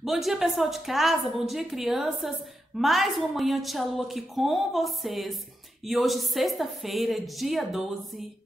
Bom dia, pessoal de casa, bom dia, crianças. Mais uma manhã Tia Lu aqui com vocês. E hoje, sexta-feira, dia 12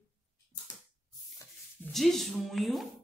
de junho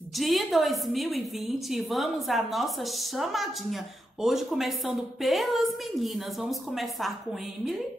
de 2020. E vamos à nossa chamadinha. Hoje, começando pelas meninas. Vamos começar com Emily,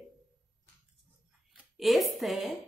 Esther,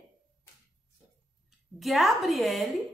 Gabriele,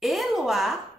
Eloá,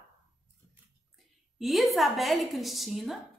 Isabelle Cristina,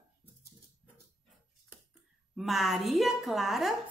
Maria Clara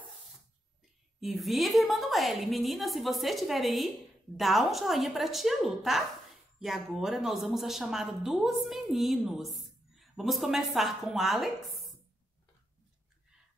e Vivi Emanuele. Meninas, se você estiver aí, dá um joinha para tia Lu, tá? E agora nós vamos à chamada dos meninos. Vamos começar com Alex,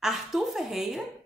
Arthur Ferreira,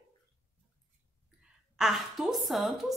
Arthur Santos,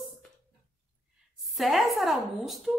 César Augusto,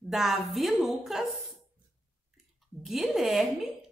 Davi Lucas, Guilherme,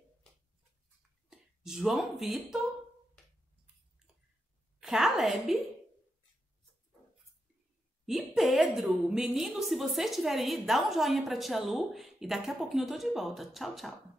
João Vitor, Caleb e Pedro. Menino, se vocês estiverem aí, dá um joinha para tia Lu e daqui a pouquinho eu tô de volta. Tchau, tchau.